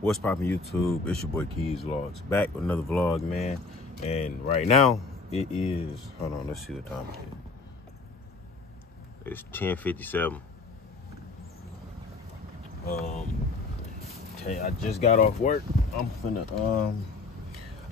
What's poppin' YouTube? It's your boy Keys Vlogs. Back with another vlog, man. And right now, it is, hold on, let's see the time it is. It's 10.57. Um, I just got off work. I'm finna, um,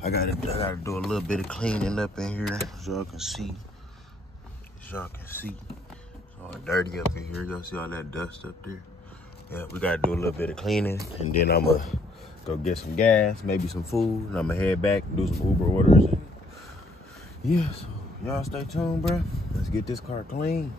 I gotta, I gotta do a little bit of cleaning up in here so y'all can see. So y'all can see. It's all dirty up in here. Y'all see all that dust up there? Yeah, we gotta do a little bit of cleaning and then I'm gonna go get some gas, maybe some food, and I'm gonna head back and do some Uber orders. And yeah, so y'all stay tuned, bro. Let's get this car clean.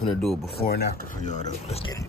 I'm gonna do it before and after for y'all though. Let's get it.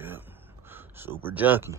Yeah, super junky.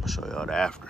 I'll show y'all the after.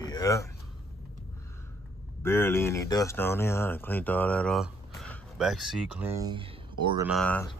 Yeah. Barely any dust on there. I cleaned all that off. Back seat clean, organized.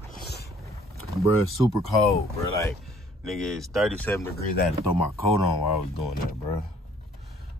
It's super cold, bro. Like, nigga, it's 37 degrees. I had to throw my coat on while I was doing that, bro.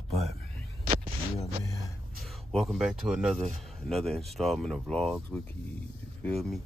But, yeah, man. Welcome back to another another installment of vlogs with Keys. You feel me?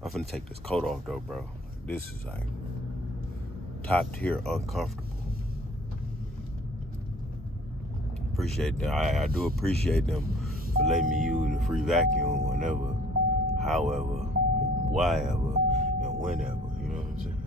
I'm finna take this coat off, though, bro. This is like top tier uncomfortable. Appreciate them. I, I, do appreciate them for letting me use the free vacuum whenever, however, wherever, and whenever. You know what I'm saying?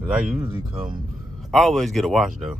Cause I usually come. I always get a wash though.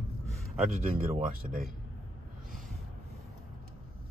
I just didn't get a wash today.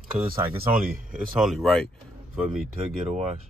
Cause it's like it's only it's only right for me to get a wash.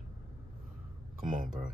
Come on, bro.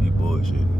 Be bullshitting.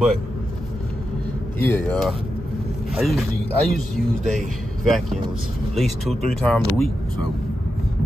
But yeah, y'all. I usually I used to use they vacuums at least two, three times a week. So,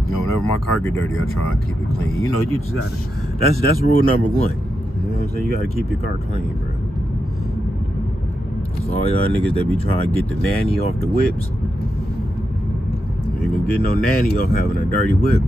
you know, whenever my car get dirty, I try and keep it clean. You know, you just gotta that's that's rule number one. You know what I'm saying? You gotta keep your car clean, bro. So all y'all niggas that be trying to get the nanny off the whips. You ain't gonna get no nanny off having a dirty whip.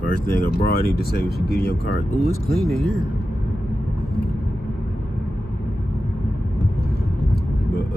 First thing a broad need to say when she get in your car, oh, it's clean in here.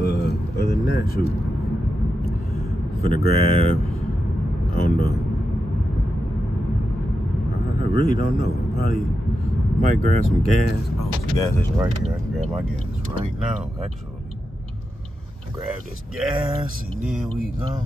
Uh, other than that, shoot. Finna grab, I don't know. I really don't know. I probably might grab some gas. Oh, some gas station right here. I can grab my gas right now, actually. Grab this gas and then we go.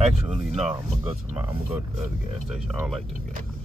Actually, no, I'm gonna go to my, I'm gonna go to the other gas station. I don't like this gas station.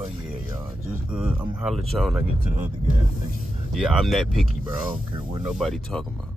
But yeah, y'all, just uh, I'm holler at y'all when I get to the other gas station. Yeah, I'm that picky, bro. I don't care what nobody talking about.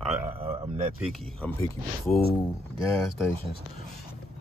I, I am that picky. I'm picky with food, gas stations.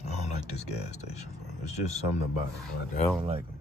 I don't like this gas station, bro. It's just something about it, bro. I don't like them.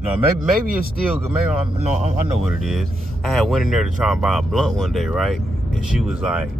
No, maybe maybe it's still good. Maybe I'm no, I know what it is. I had went in there to try and buy a blunt one day, right? And she was like,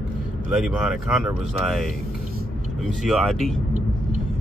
the lady behind the counter was like, "Let me see your ID."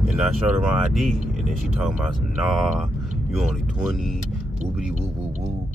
And I showed her my ID, and then she talking about nah, you only 20, whoopity whoop whoop whoop,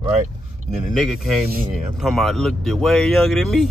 right? And then the nigga came in. I'm talking about looked way younger than me,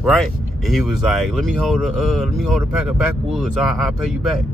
right? And he was like, let me hold a uh, let me hold a pack of backwoods. I I'll pay you back.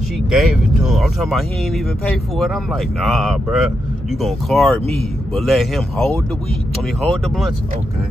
She gave it to him. I'm talking about he ain't even pay for it. I'm like, nah, bro, you gonna card me, but let him hold the weed. Let me hold the blunts. Okay.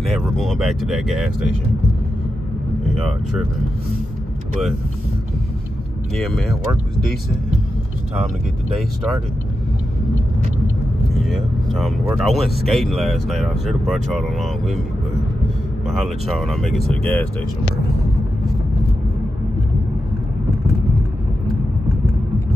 Never going back to that gas station y'all tripping. But yeah, man, work was decent. It's time to get the day started. Yeah, time to work. I went skating last night. I should have brought y'all along with me, but I'm gonna holler at y'all when I make it to the gas station, bro.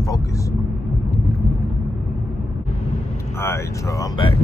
Focus. Alright, Tro, I'm back.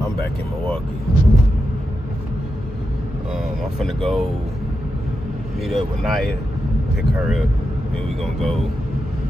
I'm back in Milwaukee. Um, I'm finna go meet up with Naya, pick her up. Then we gonna go,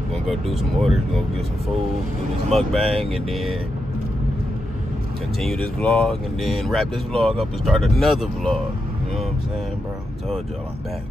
gonna go do some orders. Gonna get some food, do this mukbang, and then continue this vlog, and then wrap this vlog up and start another vlog. You know what I'm saying, bro? I told y'all I'm back,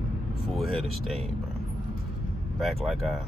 full head of steam, bro. Back like I,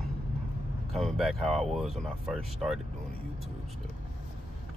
coming back how I was when I first started doing the YouTube stuff.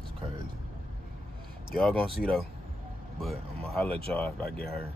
It's crazy. Y'all gonna see though, but I'm gonna holler at y'all if I get her.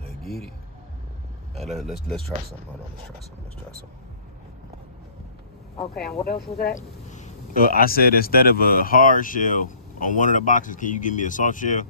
Let's get it. Uh, let's let's try something. Hold on, let's try something. Let's try something. Okay, and what else was that? Uh, I said instead of a hard shell on one of the boxes, can you give me a soft shell?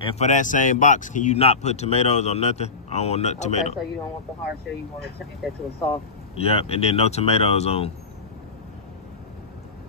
And for that same box, can you not put tomatoes on nothing? I don't want nut Okay, tomato. so you don't want the hard shell, you want to change that to a soft, Yep, and then no tomatoes on.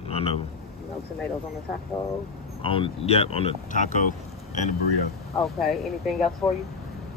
I know. no tomatoes on the taco. On yep, on the taco and the burrito. Okay, anything else for you?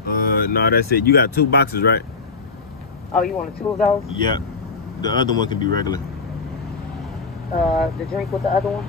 Uh, no, that's it. You got two boxes, right? Oh, you wanted two of those? Yeah. The other one can be regular. Uh, the drink with the other one?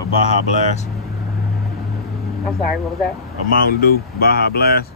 A Baja Blast. I'm sorry, what was that? A Mountain Dew Baja Blast.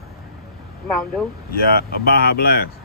Mountain Dew? Yeah, a Baja Blast.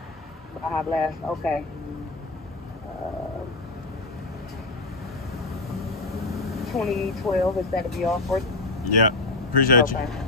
Baja Blast, okay. Uh, 2012, is that to be all for you? Yeah. Appreciate Okay. you.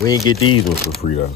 We ain't get these ones for free though.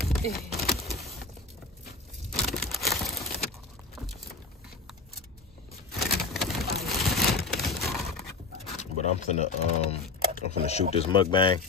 but I'm finna um I'm finna shoot this mukbang.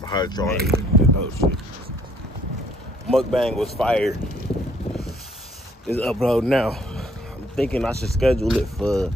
I'm. Oh shit. Mukbang was fired. It's upload now. I'm thinking I should schedule it for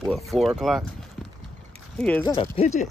what four o'clock? Yeah, is that a pigeon?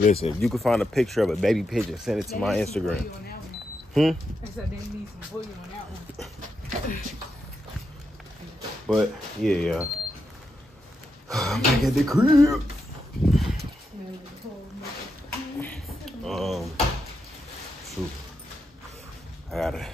Listen, if you can find a picture of a baby pigeon, send it to my Instagram. Hmm? They need some on that one. But yeah, yeah. I'm back at the crib. Um, shoot. I gotta.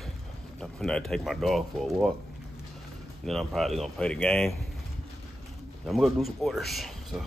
I'm gonna take my dog for a walk. Then I'm probably gonna play the game. I'm gonna do some orders. So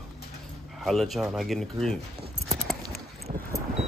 I'll let y'all I get in the crib.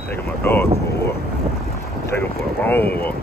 Taking my dog for a walk. Take him for a long walk.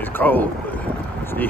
It's cold, but still.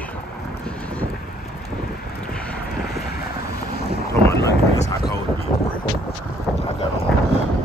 Come on, like that's how cold it is. I got on,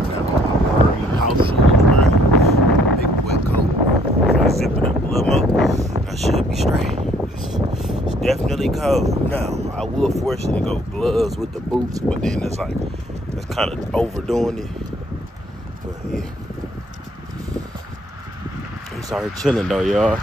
got on green house shoes, bro. Big wet coat. I zip it up a little more, I should be straight. It's, definitely cold. Now, I will force you to go gloves with the boots, but then it's like, it's kind of overdoing it. But yeah. I'm sorry, chilling though, y'all.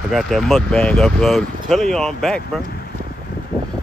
I got that mukbang uploaded. telling y'all I'm back, bro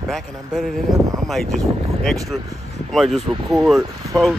back and I'm better than ever. I might just record extra. I might just record four,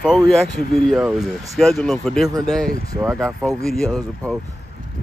four reaction videos and schedule them for different days. So I got four videos to post.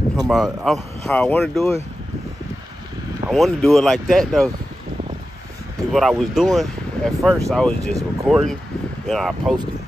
Talking about how I want to do it. I want to do it like that though. Cause what I was doing at first, I was just recording and I posted,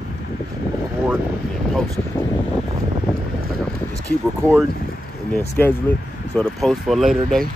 record and post it. Just keep recording and then schedule it so to post for a later day,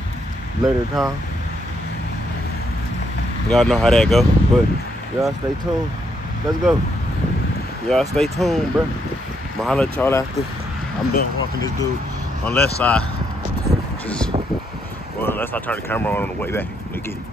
later time. Y'all know how that go. But y'all stay tuned. Let's go. Y'all stay tuned, bro. I'ma at y'all after I'm done walking this dude. Unless I just well, unless I turn the camera on on the way back. Again.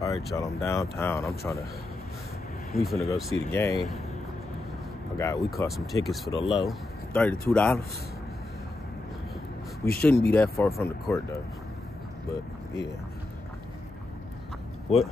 All right, y'all. I'm downtown. I'm trying to. We finna go see the game. I got. We caught some tickets for the low, thirty-two dollars. We shouldn't be that far from the court though. But yeah. What?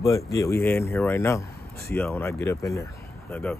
But yeah, we heading here right now. See y'all when I get up in there. Let go.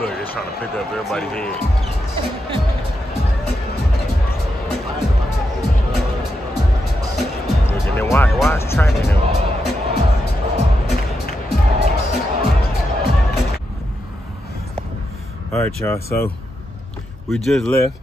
Look, it's trying to pick up everybody's head. Look, and then why why is tracking him? All right, y'all. So we just left.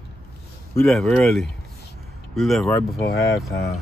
We left early. We left right before halftime.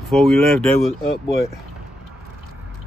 Before we left, they was up what?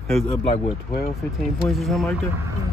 They was up like what, 12, 15 points or something like that. Mm-hmm.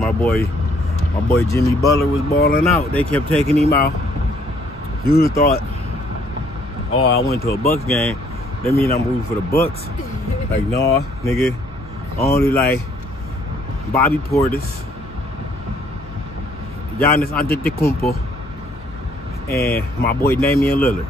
My boy, my boy Jimmy Butler was balling out. They kept taking him out. You thought, oh, I went to a Bucks game. That mean I'm rooting for the Bucks. like, nah, nigga. Only like Bobby Portis, Giannis Antetokounmpo, and my boy Damian Lillard.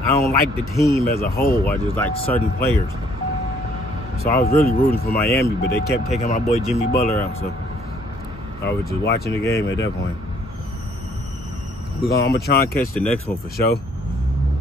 I don't like the team as a whole. I just like certain players. So I was really rooting for Miami, but they kept taking my boy Jimmy Butler out. So I was just watching the game at that point. we're gonna I'm gonna try and catch the next one for sure.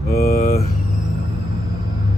Uh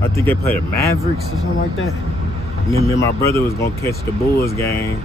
I think they play the Mavericks or something like that. And then me and my brother was gonna catch the Bulls game.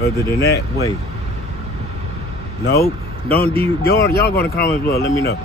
Other than that, wait. Nope. Don't do y'all y'all go in the comments below, let me know.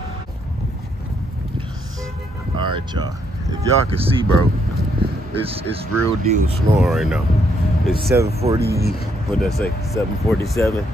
Alright y'all. If y'all can see bro, it's it's real deal snowing right now. It's 740, what did I say? 747.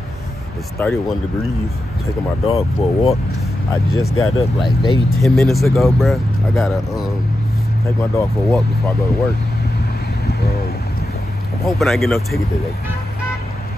It's 31 degrees. Taking my dog for a walk. I just got up like maybe 10 minutes ago, bro. I gotta um take my dog for a walk before I go to work. Um, I'm hoping I get enough ticket today.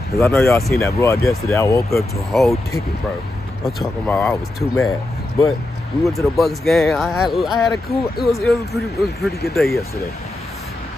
Cause I know y'all seen that vlog yesterday. I woke up to a whole ticket, bro. I'm talking about I was too mad. But we went to the Bucks game. I had I had a cool. It was it was a pretty it was a pretty good day yesterday.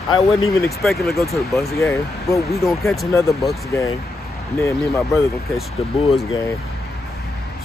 I wasn't even expecting to go to the Bucks game, but we gonna catch another Bucks game, and then me and my brother gonna catch the Bulls game.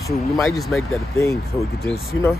Shoot, we might just make that a thing so we could just you know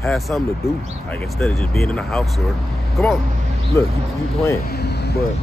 have something to do, like instead of just being in the house or come on, look, you, you playing, but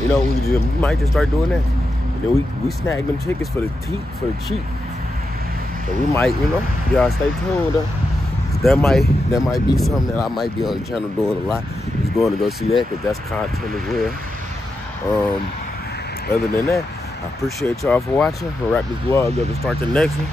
you know we, just, we might just start doing that. And then we we snag them chickens for the teat for the cheap. So we might, you know, y'all stay tuned. Though. That might that might be something that I might be on the channel doing a lot. Going to go see that because that's content as well. Um, other than that, I appreciate y'all for watching. Gonna wrap this vlog up and start the next one.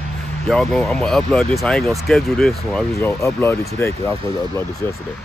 Y'all gonna I'm gonna upload this. I ain't gonna schedule this one. I'm just gonna upload it today because I was supposed to upload this yesterday.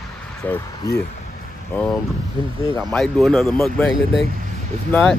So yeah. Um, anything I might do another mukbang today. If not,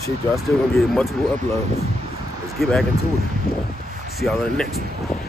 shit, y'all still gonna get multiple uploads. Let's get back into it. See y'all in the next one.